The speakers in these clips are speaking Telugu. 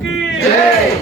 జై భవానీ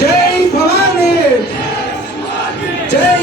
జై భవానీ జై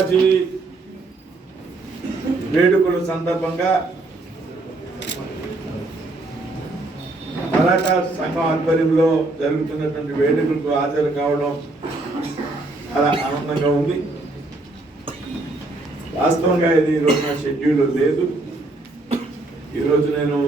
శివాజీ వేడుకల సందర్భంగా మరాఠా సంఘం ఆధ్వర్యంలో జరుగుతున్నటువంటి వేడుకలకు హాజరు కావడం చాలా ఆనందంగా ఉంది. వాస్తవంగా ఇది ఈరోజు నా షెడ్యూల్ లేదు. ఈరోజు నేను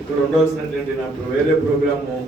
ఇక్కడ ఉండవలసినటువంటి నాకు వేరే ప్రోగ్రాము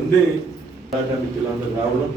ఉంది. మరాఠా మిత్రులందరూ రావడం.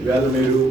ఇవాళ మీరు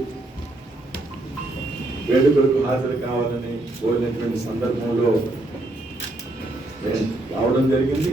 వేడుకలకు హాజరు కావాలని కోరినటువంటి సందర్భంలో నేను రావడం జరిగింది.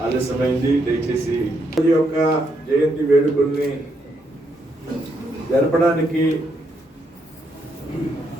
ఆలస్యమైంది. దయచేసి ఈ యొక్క జయంతి వేడుకల్ని జరపడానికి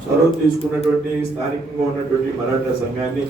చొరవ తీసుకున్నటువంటి స్థానికంగా ఉన్నటువంటి మరాఠా సంఘాన్ని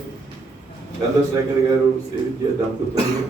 చంద్రశేఖర్ గారు సేవించే దంపతులు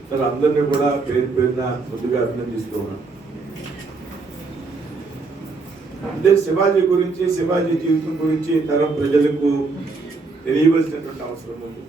ఇతర అందరినీ కూడా పేరు పేరున ముందుగా అభినందిస్తూ ఉన్నాను అంటే శివాజీ గురించి శివాజీ జీవితం గురించి తరం ప్రజలకు తెలియవలసినటువంటి అవసరం ఉంది.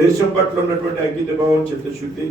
దేశం పట్ల ఉన్నటువంటి అంకిత భావం చిత్తశుద్ధి.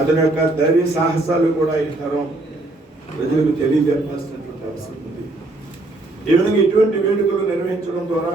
అతని యొక్క ధైర్య సాహసాలు కూడా ఈ తరం ప్రజలకు తెలియజెప్పాల్సినటువంటి అవసరం ఉంది. ఈ విధంగా ఇటువంటి వేడుకలు నిర్వహించడం ద్వారా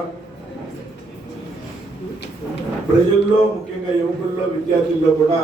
ప్రజల్లో ముఖ్యంగా యువకుల్లో విద్యార్థుల్లో కూడా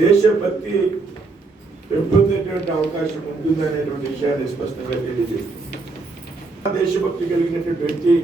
దేశభక్తి పెంపొందేటువంటి అవకాశం ఉంటుంది అనేటువంటి విషయాన్ని స్పష్టంగా తెలియజేస్తుంది. దేశభక్తి కలిగినటువంటి వ్యక్తి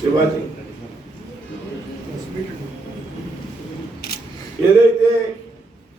శివాజీ. ఏదైతే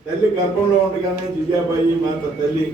తల్లి గర్భంలో ఉండగానే దివ్యాబాయి మాత తల్లి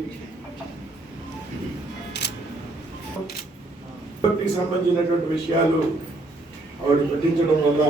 భక్తికి సంబంధించినటువంటి విషయాలు ఆవిడ పఠించడం వల్ల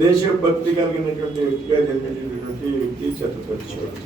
దేశభక్తి కలిగినటువంటి వ్యక్తిగా జరిగినటువంటి వ్యక్తి చెత్తపరిచేవాడు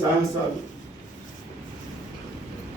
సాహసాలు.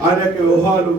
ఆయన యొక్క వ్యూహాలు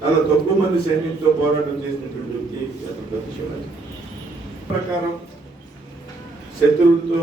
చాలా తక్కువ మంది సైన్యంతో పోరాటం చేసినటువంటి వ్యక్తి చెత్తపరిచేవాడు ప్రకారం శత్రువులతో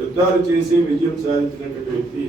యుద్ధాలు చేసి విజయం సాధించినటువంటి వ్యక్తి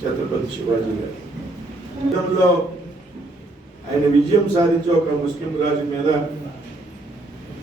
ఛత్రపతి శివాజీ గారు. యుద్ధంలో ఆయన విజయం సాధించి ఒక ముస్లిం రాజు మీద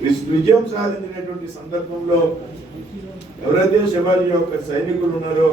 విజయం సాధించినటువంటి సందర్భంలో ఎవరైతే శివాజీ యొక్క సైనికులు ఉన్నారో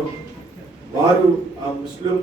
వారు ఆ ముస్లిం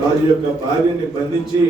రాజు యొక్క భార్యని బంధించి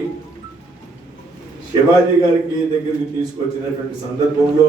శివాజీ గారికి దగ్గరికి తీసుకొచ్చినటువంటి సందర్భంలో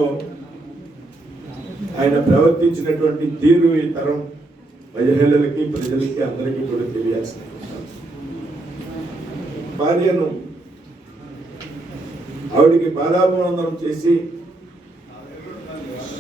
ఆయన ప్రవర్తించినటువంటి తీరు ఈ తరం మహిళలకి ప్రజలకి అందరికీ కూడా తెలియాల్సిన భార్యను ఆవిడికి బాధాభివందనం చేసి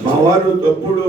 మా వారు తప్పుడు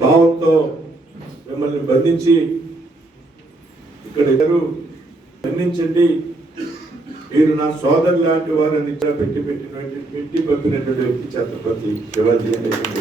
భావంతో మిమ్మల్ని బంధించి ఇక్కడ ఇద్దరు బంధించండి. మీరు నా సోదరు లాంటి వారిని పెట్టి పెట్టినటువంటి పెట్టి పంపినటువంటి వ్యక్తి ఛత్రపతి శివాజీ అనేటువంటి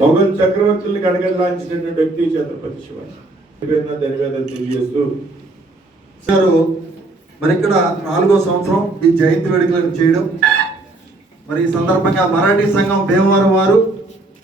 మొఘల్ చక్రవర్తుల్ని కడగడలాంచినటువంటి వ్యక్తి ఛత్రపతి శివాజీ. దాని ధన్యవాదాలు తెలియజేస్తూ సారు మరి ఇక్కడ నాలుగో సంవత్సరం ఈ జయంతి వేడుకలను చేయడం. మరి ఈ సందర్భంగా మరాఠీ సంఘం భీమవరం వారు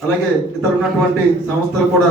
అలాగే ఇతర ఉన్నటువంటి సంస్థలు కూడా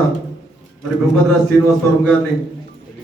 మరి బింబద్రాజ్ శ్రీనివాసవరం గారిని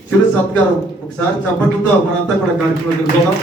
చిరు సత్కారం ఒకసారి చప్పట్లతో మనంతా కూడా కార్యక్రమం తెలుసుకుందాం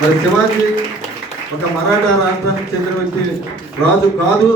మరి శివాజీ ఒక మరాఠా రాష్ట్రానికి చెందిన వ్యక్తి రాజు కాదు.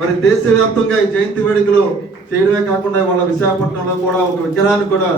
మరి దేశవ్యాప్తంగా ఈ జయంతి వేడుకలో చేయడమే కాకుండా వాళ్ళ విశాఖపట్నంలో కూడా ఒక విగ్రహాన్ని కూడా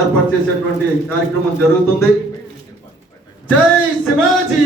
ఏర్పాటు చేసేటువంటి కార్యక్రమం జరుగుతుంది. జై శివాజీ!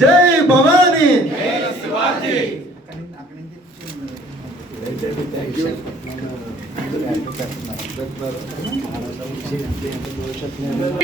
జై భవానీ!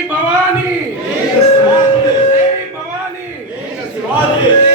భవానీ! జై భవానీ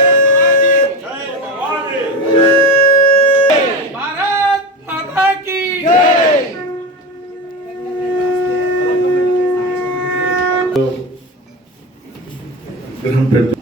విగ్రహం పెడుతూ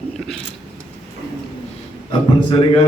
తప్పనిసరిగా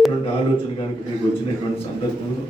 ఇటువంటి ఆలోచన కనుక మీకు వచ్చినటువంటి సందర్భంలో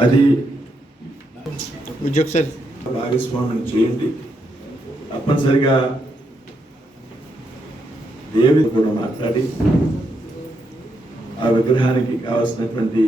అది భాగస్వామ్యం చేయండి. తప్పనిసరిగా దేవి కూడా మాట్లాడి ఆ విగ్రహానికి కావాల్సినటువంటి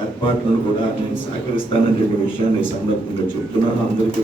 ఏర్పాట్లను కూడా నేను సహకరిస్తానని చెప్పే విషయాన్ని సందర్భంగా చెప్తున్నాను. అందరికీ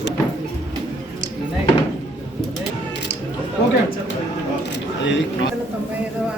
తొంభై ఐదవ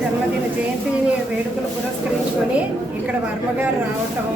జన్మదిన జయంతిని వేడుకలు పురస్కరించుకొని ఇక్కడ వర్మ గారు రావటం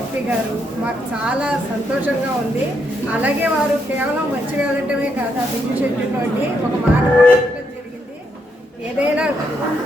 ఎంపీ గారు మాకు చాలా సంతోషంగా ఉంది. అలాగే వారు కేవలం మంచి వెళ్ళటమే కాదు ఆ బిజీ షెడ్యూల్లోని ఒక మాట ఏదైనా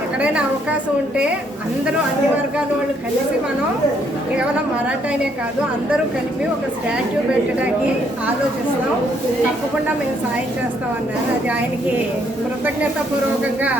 ఎక్కడైనా అవకాశం ఉంటే అందరూ అన్ని వర్గాల వాళ్ళు కలిసి మనం కేవలం మరాఠానే కాదు అందరూ కలిపి ఒక స్టాచ్యూ పెట్టడానికి ఆలోచిస్తాం. తప్పకుండా మేము సాయం చేస్తాం అన్నారు అది ఆయనకి కృతజ్ఞతాపూర్వకంగా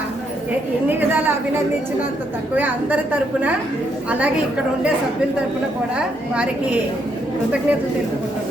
ఎ- ఎన్ని విధాలు అభినందించినంత తక్కువే అందరి తరపున. అలాగే ఇక్కడ ఉండే సభ్యుల తరపున కూడా వారికి కృతజ్ఞతలు తెలుపుకుంటాం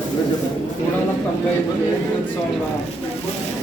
మూడు వందల తొంభై ఐదు జయంత్యోత్సవంలో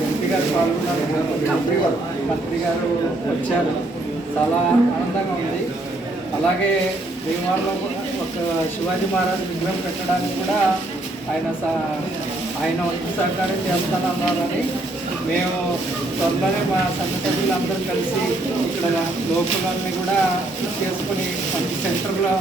ఎంపీ గారు పాల్గొన్నారు మంత్రి గారు మంత్రి గారు వచ్చారు. చాలా ఆనందంగా ఉంది. అలాగే భీమవరంలో కూడా ఒక శివాజీ మహారాజ్ విగ్రహం పెట్టడానికి కూడా ఆయన ఆయన సహకారం చేస్తానన్నారని మేము త్వరలోనే మా సంఘ సభ్యులందరూ కలిసి ఇక్కడ లోకలన్నీ కూడా చేసుకుని మంచి సెంటర్లో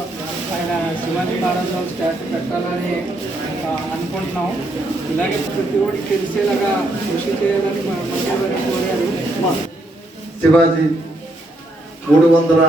ఆయన శివాజీ మహారాజు స్టాచ్యూ పెట్టాలని అనుకుంటున్నాం. ఇలాగే ప్రతి ఒక్కటి తెలిసేలాగా కృషి చేయాలని మా మంత్రి కోరారు. శివాజీ మూడు వందల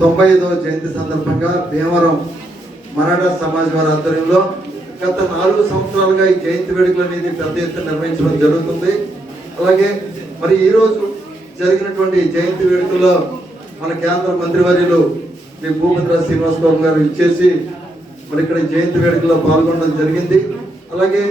తొంభై ఐదవ జయంతి సందర్భంగా భీమవరం మరాఠా సమాజ్ వారి ఆధ్వర్యంలో గత నాలుగు సంవత్సరాలుగా ఈ జయంతి వేడుకలు అనేది పెద్ద ఎత్తున నిర్వహించడం జరుగుతుంది. అలాగే మరి ఈ రోజు జరిగినటువంటి జయంతి వేడుకల్లో మన కేంద్ర మంత్రివర్యులు శ్రీ భూపతిరాజు శ్రీనివాస్ బాబు గారు ఇచ్చేసి మరి ఇక్కడ జయంతి వేడుకల్లో పాల్గొనడం జరిగింది. అలాగే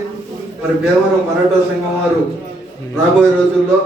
మరి భీమవరం మరాఠా సంఘం వారు రాబోయే రోజుల్లో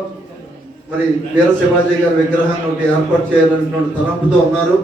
మరి వీర శివాజీ గారి విగ్రహాన్ని ఒకటి ఏర్పాటు చేయాలనేటువంటి తలంపుతో ఉన్నారు.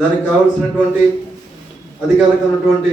దానికి కావలసినటువంటి అధికారికమైనటువంటి ఉన్నటువంటి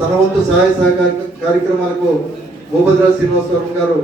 తన వంతు సహాయ సహకార కార్యక్రమాలకు భూభద్రా శ్రీనివాసవరం గారు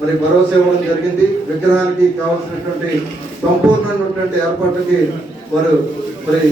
మరి భరోసా ఇవ్వడం జరిగింది. విగ్రహానికి కావాల్సినటువంటి సంపూర్ణమైనటువంటి ఏర్పాట్లకి వారు మరి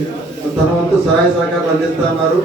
తన వంతు సహాయ సహకారాలు అందిస్తున్నారు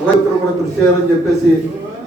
అలాగే కూడా కృషి చేయాలని చెప్పేసి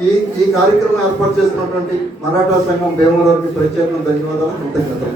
ఈ ఈ కార్యక్రమం ఏర్పాటు చేసినటువంటి మరాఠా సంఘం భీమవరానికి ప్రత్యేకంగా ధన్యవాదాలు. కృతజ్ఞతలు.